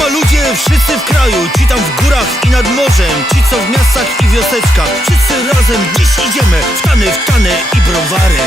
Ludzie wszyscy w kraju, ci tam w górach i nad morzem Ci co w miastach i wioseczkach. Wszyscy razem dziś idziemy w tany, w tany i browary.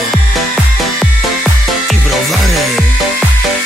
I browary.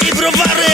I browary.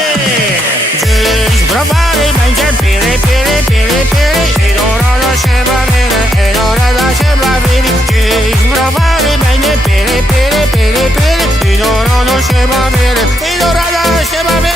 Dziś browary będzie pili, pili, pili, pili. I do rana się bawili, i do rana się bawili Dziś browary będzie pili, pili, pili, pili. I do rana się bawili, i do rana się bawili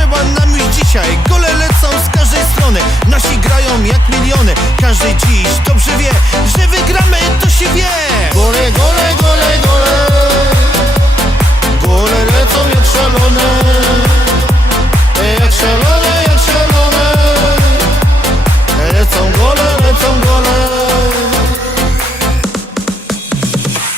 Tego trzeba nam już dzisiaj. Gole lecą z każdej strony. Nasi grają jak miliony. Każdy dziś dobrze wie,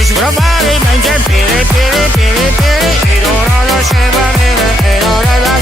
Dziś browary będzie pili, pili, pili, pili I do rana się bawili, i do rana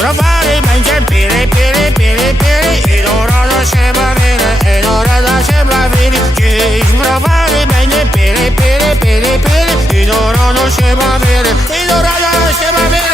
provare mangiare pere pere pere pere. E l'ora da sembra bene e l'ora da sembra bene. Che provare mangiare pere pere pere pere. E l'ora da sembra bene e l'ora da sembra bene.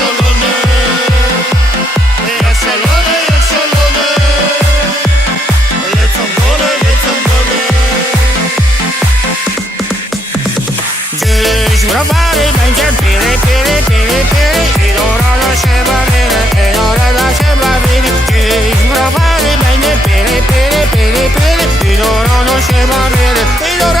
Yeah provare ma incepire pire pire pire e ora lasciava bene e ora lasciava bene che provare ma incepire pire pire pire e ora lasciava bene e ora